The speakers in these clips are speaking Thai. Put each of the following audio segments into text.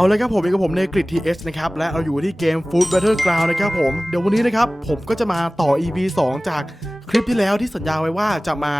เอาเลยครับผมอยู่กับผมในกริดทีเอสนะครับ และเราอยู่ที่เกม Food Battleground นะครับผม เดี๋ยววันนี้นะครับ ผมก็จะมาต่อ EP 2 จากคลิปที่แล้วที่สัญญาไว้ว่าจะมา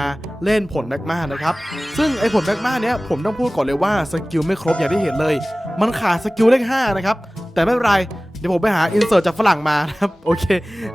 เล่นผลแมกมานะครับ ซึ่งไอผลแมกมาเนี้ยผมต้องพูดก่อนเลยว่าสกิลไม่ครบอย่างที่เห็นเลย มันขาดสกิลเลข5นะครับ แต่ไม่เป็นไร เดี๋ยวผมไปหาอินเสิร์ตจากฝรั่งมานะครับโอเค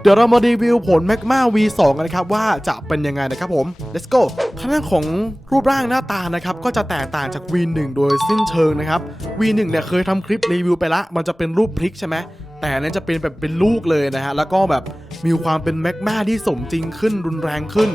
เดี๋ยวเรามารีวิวผล Magma V2 กันนะครับ ว่าจะเป็นยังไงนะครับผม let's go ทางด้านของรูปร่างหน้าตานะครับ ก็จะแตกต่างจาก V1 โดยสิ้นเชิงนะครับ V1 เนี่ยเคยทำคลิปรีวิวไปละ มันจะเป็นรูปพลิกใช่ไหมแต่อันนั้นจะเป็นแบบเป็นลูกเลยนะฮะแล้วก็แบบมีความเป็นแมกมาที่สมจริงขึ้นรุนแรงขึ้น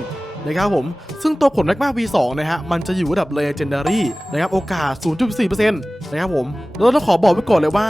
นะครับผม ซึ่งตัวผลแมกมา V2 นะฮะ มันจะอยู่ระดับ Legendary นะครับ โอกาส 0.4%นะครับผม แล้วต้องขอบอกไว้ก่อนเลยว่า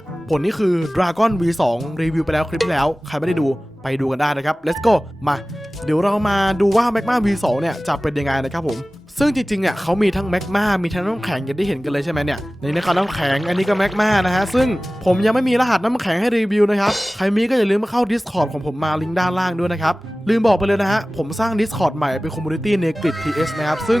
ผลนี้คือ Dragon V2 รีวิวไปแล้วคลิปที่แล้ว ใครไม่ได้ดูไปดูกันได้นะครับ let's go มา เดี๋ยวเรามาดูว่า Magma V2 เนี่ยจะเป็นยังไงนะครับผม ซึ่งจริงๆเนี่ยเขามีทั้งแมกมามีทั้งน้ำแข็งอย่างที่เห็นกันเลยใช่ไหมเนี่ยในนะครับน้ำแข็งอันนี้ก็แมกมานะฮะซึ่งผมยังไม่มีรหัสน้ำแข็งให้รีวิวนะครับใครมีก็อย่าลืมมาเข้า Discord ของผมมาลิงก์ด้านล่างด้วยนะครับลืมบอกไปเลยนะฮะผมสร้าง Discord ใหม่เป็นคอมมูนิตี้ในกริด TS นะครับซึ่ง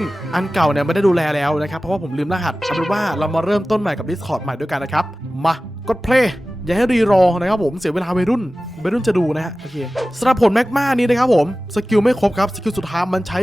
อันเก่าเนี่ยไม่ได้ดูแลแล้วนะครับเพราะว่าผมลืมรหัสเอาเป็นว่าเรามาเริ่มต้นใหม่กับ Discord ใหม่ด้วยกันนะครับมา กด play อย่าให้รีรอนะครับผมเสียเวลาวัยรุ่นวัยรุ่นจะดูนะฮะโอเคสำหรับผลแมกมานี้นะครับผมสกิลไม่ครบครับสกิลสุดท้ายมันใช้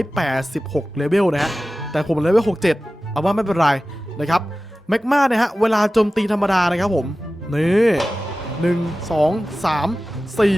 86 เลเวลนะฮะแต่ผมเลเวล 67 เอาว่าไม่เป็นไรนะครับแมกมาเนี่ยฮะเวลาโจมตีธรรมดานะครับผมนี่หนึ่งสองสามสี่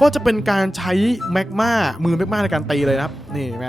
ก็จะเป็นการใช้แมกมามือแมกมาในการตีเลยนะครับนี่ไหม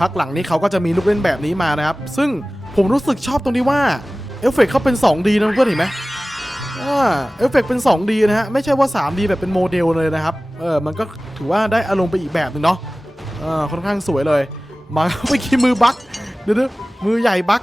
พักหลังนี้เขาก็จะมีลูกเล่นแบบนี้มานะครับซึ่งผมรู้สึกชอบตรงที่ว่าเอฟเฟกต์เขาเป็น 2D นะเพื่อนเห็นไหม อ่าเอฟเฟกต์เป็น 2D นะฮะ ไม่ใช่ว่า 3D แบบเป็นโมเดลเลยนะครับ เออ มันก็ถือว่าได้อารมณ์ไปอีกแบบหนึงเนาะอ่าค่อนข้างสวยเลย มาเมื่อกี้มือบั๊กเดี๋ยวมือใหญ่บั๊ก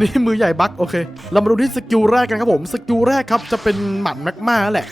นี่มือใหญ่บั๊กโอเค เรามาดูที่สกิลแรกกันครับผม สกิลแรกครับจะเป็นหมัดแมกมาแหละ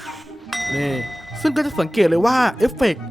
นี่ ซึ่งก็จะสังเกตเลยว่าเอฟเฟกต์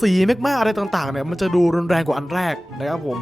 สีแมกมาอะไรต่างๆเนี่ย มันจะดูรุนแรงกว่าอันแรกนะครับผม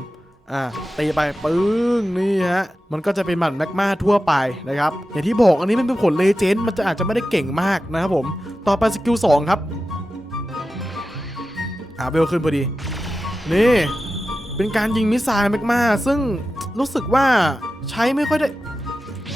อ่าตีไปปึ้งนี่ฮะมันก็จะเป็นหมัดแมกมาทั่วไปนะครับอย่างที่บอกอันนี้มันเป็นผลเลเจนด์มันจะอาจจะไม่ได้เก่งมากนะครับผมต่อไปสกิล2ครับอ่าเบลขึ้นพอดี นี่เป็นการยิงมิสไซล์แมกมาซึ่งรู้สึกว่าใช้ไม่ค่อยได้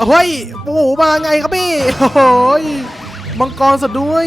เฮ้ยโอ้โหมาไงครับพี่โอ้ยมังกรสะด้วย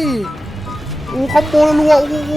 อู้คอมโบรัวโอ้โห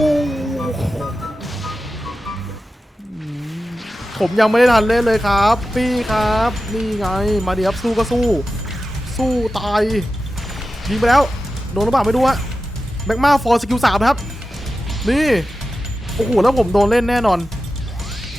ผมยังไม่ได้ทันเล่นเลยครับพี่ครับ นี่ไงมาเดี๋ยวสู้ก็สู้ สู้ตายยิงไปแล้วโดนหรือเปล่าไม่รู้ฮะแม็กมาฟอร์สกิลสามนะครับ นี่โอ้โหแล้วผมโดนเล่นแน่นอน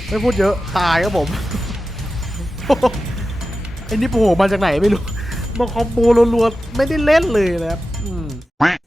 ไม่พูดเยอะตายครับผมไอ้นี่โผล่มาจากไหนไม่รู้มาคอมโบรัวๆไม่ได้เล่นเลยนะครับ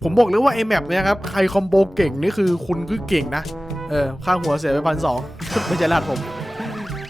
ผมบอกเลยว่าไอแมปเนี่ยครับใครคอมโบเก่งนี่คือคุณคือเก่งนะ เออข้างหัวเสียไปพันสองไม่ใช่รหัสผม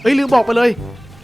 เอ้ยลืมบอกไปเลย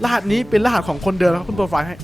รหัสนี้เป็นรหัสของคนเดิมนครับคุณตัวไฟล์ให้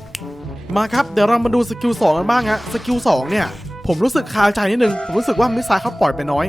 มาครับเดี๋ยวเรามาดูสกิล2กันบ้างฮะสกิล2เนี่ยผมรู้สึกคาใจนิดนึง ผมรู้สึกว่ามิสไซล์เขาปล่อยไปน้อย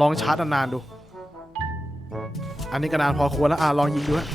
ลองชาร์จนานๆดู อันนี้ก็นานพอควรแล้วอะลองยิงดูฮะ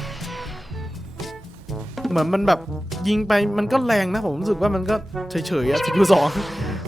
เหมือนมันแบบยิงไปมันก็แรงนะ ผมรู้สึกว่ามันก็เฉยๆอะสกิลสอง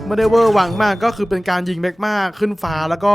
ไม่ได้เวอร์วังมากก็คือเป็นการยิงแมกมาขึ้นฟ้าแล้วก็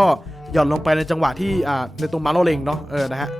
หย่อนลงไปในจังหวะที่อ่าในตรงมาโลเลงเนาะเออนะฮะ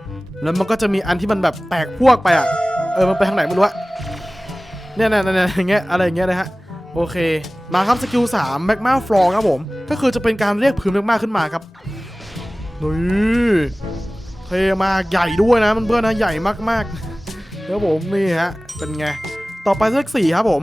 แล้วมันก็จะมีอันที่มันแบบแตกพวกไปอะเออมันไปทางไหนไม่รู้อะเนี่ยเนี่ยเนี่ยอย่างเงี้ยอะไรอย่างเงี้ยนะฮะโอเค มาครับสกิล3แมกมาฟลอร์ครับผม ก็คือจะเป็นการเรียกพื้นแมกมาขึ้นมาครับนี่เทมาใหญ่ด้วยนะมันเพื่อนนะใหญ่มากๆครับผมนี่ฮะเป็นไงต่อไปเลขสี่ครับผม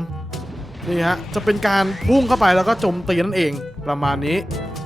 นี่ฮะจะเป็นการพุ่งเข้าไปแล้วก็โจมตีนั่นเองประมาณนี้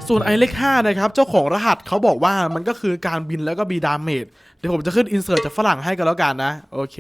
ส่วนไอเลข5นะครับเจ้าของรหัสเขาบอกว่ามันก็คือการบินแล้วก็มีดามเมจเดี๋ยวผมจะขึ้นอินเสิร์ตจากฝรั่งให้กันแล้วกันนะ โอเค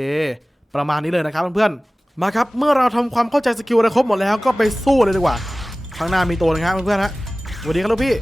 ประมาณนี้เลยนะครับเพื่อนๆมาครับ เมื่อเราทำความเข้าใจสกิลอะไรครบหมดแล้วก็ไปสู้เลยดีกว่าข้างหน้ามีตัวนึงครับเพื่อนๆนะสวัสดีครับลูกพี่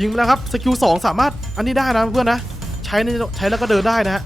ยิงไปแล้วครับสกิล2สามารถอันนี้ได้นะเพื่อนๆนะ ใช้ในใช้แล้วก็เดินได้นะฮะ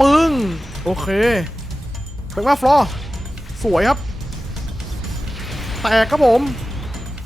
ปึ้งโอเคเป็นว่าฟลอสวยครับ แตกครับผม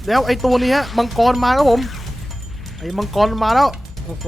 แล้วไอตัวนี้ฮะมังกรมาครับผม ไอมังกรมาแล้ว โอ้โห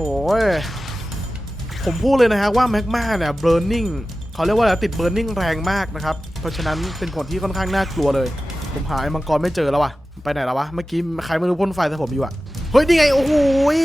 ผมพูดเลยนะฮะว่าแม็กมาเนี่ยเบ r ร์นิ่งเขาเรียกว่าอะไรติดเบ r ร์นิ่งแรงมากนะครับ เพราะฉะนั้นเป็นคนที่ค่อนข้างน่ากลัวเลย ผมหาไอ้มังกรไม่เจอแล้ววะไปไหนแล้ววะ เมื่อกี้ใครไม่รู้พ่นไฟใส่ผมอยู่อะเฮ้ยนี่ไง โอ้โหย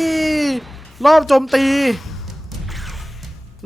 รอบโจมตี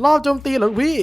รอบโจมตีเหรอพี่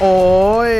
โอ้ย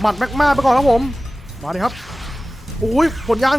หมัดแม็กมาไปก่อนครับผม มาดิครับโอ้ยผลยัง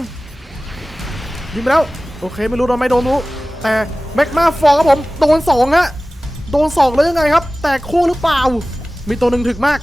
ยิงไปแล้ว โอเคไม่รู้โดนไม่โดนรู้ แต่แม็กมาฟอร์ครับผม โดนสองฮะ โดนสองแล้วยังไงครับ แตกคู่หรือเปล่า มีตัวหนึ่งถึกมาก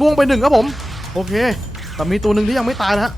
ล่วงไปหนึ่งครับผม โอเค แต่มีตัวหนึ่งที่ยังไม่ตายนะฮะ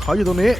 เขาอยู่ตรงนี้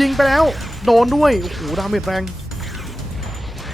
ยิงไปแล้ว โดนด้วย โอ้โหดาเมจแรง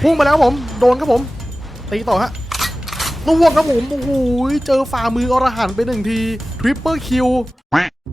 พุ่งไปแล้วผม โดนครับผม ตีต่อฮะ ล่วงครับผมโอ้โหเจอฝ่ามืออรหันต์ไปหนึ่งทีทริปเปอร์คิว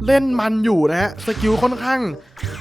เล่นมันอยู่นะฮะสกิลค่อนข้าง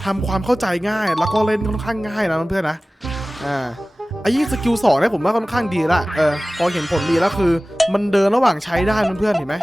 ทำความเข้าใจง่าย แล้วก็เล่นค่อนข้างง่ายนะเพื่อนๆนะอ่าไอ้ยิ่งสกิลสองเนี่ยผมว่าค่อนข้างดีละเออพอเห็นผลดีแล้วคือ มันเดินระหว่างใช้ได้เพื่อนๆเห็นไหม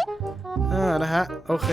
อ่านะฮะโอเค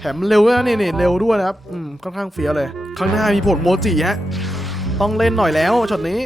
แถมเร็วด้วยนะนี่นี่เร็วด้วยนะครับอืมค่อนข้างเฟี้ยวเลย ข้างหน้ามีผลโมจิฮะต้องเล่นหน่อยแล้วช็อตนี้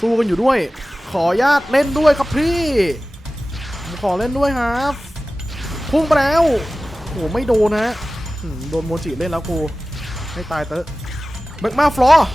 สู้กันอยู่ด้วย ขอญาตเล่นด้วยครับพี่ผมขอเล่นด้วยครับพุ่งไปแล้วโอ้โหไม่โดนนะโดนโมจิเล่นแล้วกูให้ตายเตอะแบกมาฟลอร์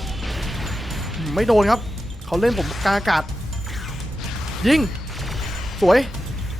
ไม่โดนครับ เขาเล่นผมกาอากาศ ยิง สวย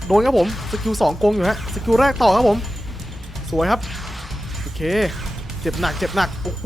โดนครับผม สกิลสองโกงอยู่ฮะ สกิลแรกต่อครับผม สวยครับ โอเค เจ็บหนัก เจ็บหนัก โอ้โห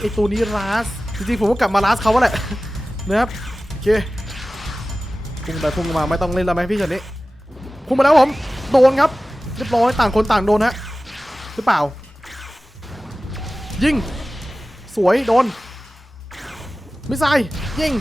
ไอตัวนี้รัสจริงๆผมก็กลับมารัสเขาว่าแหละนะครับ โอเค พุ่งไปพุ่งมาไม่ต้องเล่นแล้วไหมพี่ชนนี้พุ่งมาแล้วผมโดนครับเรียบร้อยต่างคนต่างโดนฮะหรือเปล่า ยิง สวยโดนมิไซยิง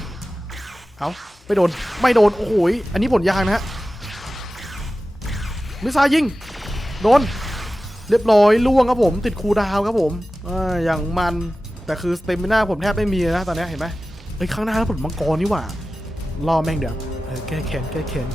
เอาไม่โดนไม่โดนโอ้โหอันนี้ผลยางนะฮะมิไซล์ยิงโดนเรียบร้อยล่วงครับผม ติดคูดาวครับผมออย่างมันแต่คือสเตมิน่าผมแทบไม่มีนะตอนนี้เห็นไหมเฮ้ยข้างหน้าแล้วผลมังกรนี่หว่า รอแม่งเดี๋ยว เออแก้แค้นแก้แค้น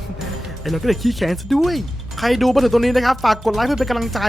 ไอเราก็เลยขี้แค้นซะด้วย ใครดูมาถึงตรงนี้นะครับ ฝากกดไลค์เพื่อเป็นกำลังใจ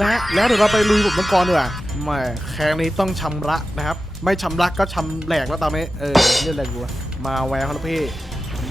นะฮะ แล้วเดี๋ยวเราไปลุยบทมังกรดีกว่าไม่แค้นนี้ต้องชำระนะครับ ไม่ชำระก็ชำแหลกแล้วตอนนี้ เออเรื่องอะไรกูมาแววครับลูกพี่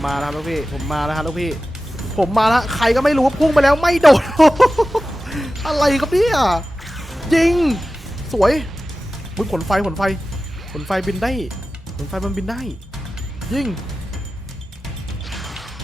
มาแล้วครับลูกพี่ ผมมาแล้วครับลูกพี่ ผมมาแล้ว ใครก็ไม่รู้พุ่งไปแล้วไม่โดน อะไรครับเนี่ยยิง สวยอุ๊ยผลไฟผลไฟผลไฟบินได้ผลไฟมันบินได้ ยิง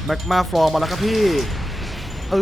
แมกมาฟลอมาแล้วครับพี่ เอ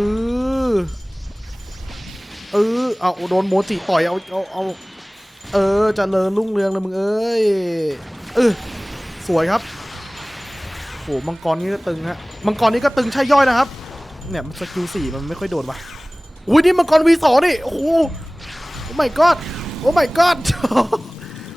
อ เออ เอาโดนโมจิต่อยเอาเอาเอาเออเจะเลิญรุ่งเรืองเลยมึงเอ้ย เออ สวยครับโหมังกรนี้ก็ตึงฮะ มังกรนี้ก็ตึงใช่ย่อยนะครับ เนี่ยมันสกิลสี่มันไม่ค่อยโดนว่ะอุ้ยนี่มังกรวีสองนี่ โอ้โหโอ้ my god โอ้ my god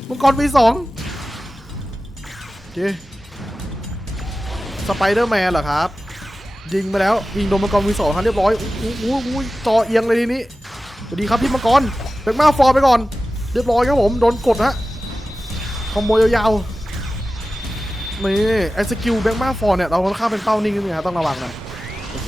มังกรวีสองโอเค สไปเดอร์แมนเหรอครับ ยิงไปแล้ว ยิงโดนมังกรวีสองครับเรียบร้อยอู้หูอู้จอเอียงเลยทีนี้สวัสดีครับพี่มังกรเบกมาฟอร์ไปก่อน เรียบร้อยครับผมโดนกดฮะคอมโบยาวๆนี่ไอสกิลแบงมาฟอร์เนี่ยเราค่อนข้างเป็นเป้านิ่งนิดนึงครับต้องระวังหน่อยโอเค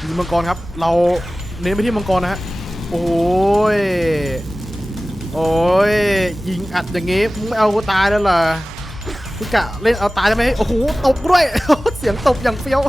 ยิงมังกรครับ เราเน้นไปที่มังกรนะฮะโอ้ยโอ้ยยิงอัดอย่างงี้ไม่เอากูตายแล้วเห รอพี่กะเล่นเอาตายได้ไหมโอ้โหตบด้วย เสียงตบอย่างเฟี้ยว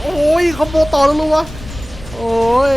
โอ้ยคอมโบต่อรัวๆโอ้ย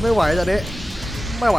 ไม่ไหวตอนนี้ไม่ไหว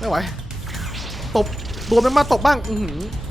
ไม่ไหว ตบโดนมันมาตบบ้างอื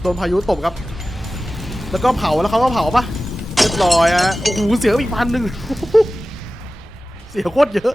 โดนพายุตบครับ แล้วก็เผาแล้วเขาก็เผาปะเรียบร้อยอะโอ้โหเสียอีกพันหนึ่งเสียโคตรเยอะ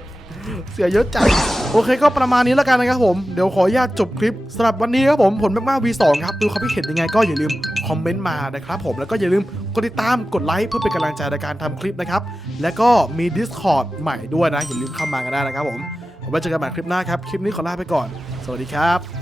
เสียเยอะจัดโอเคก็ประมาณนี้แล้วกันนะครับผม เดี๋ยวขออนุญาตจบคลิปสำหรับวันนี้ครับผมผลมากๆ V2 ครับ ดูความคิดเห็นยังไงก็อย่าลืมคอมเมนต์มานะครับผมแล้วก็อย่าลืมกดติดตามกดไลค์เพื่อเป็นกำลังใจในการทำคลิปนะครับ แล้วก็มี Discord ใหม่ด้วยนะอย่าลืมเข้ามากันได้นะครับผมผมไว้เจอกันใหม่คลิปหน้าครับ คลิปนี้ขอลาไปก่อน สวัสดีครับ